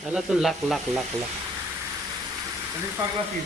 Ala tuh lak lak lak lak. Ini panglas sih.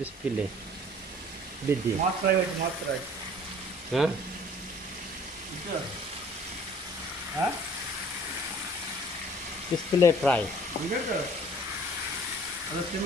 Display. Mas rai, mas rai. Hah? Itu. Sure. হ্যাঁ Pispile fry. বুঝলে তো আচ্ছা সিম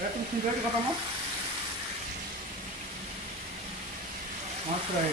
এ তুমি সিগারেট কথা মাছ মাছ ফ্রাই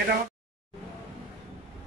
এটা আমার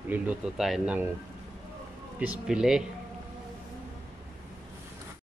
Luluto tayo ng pispile.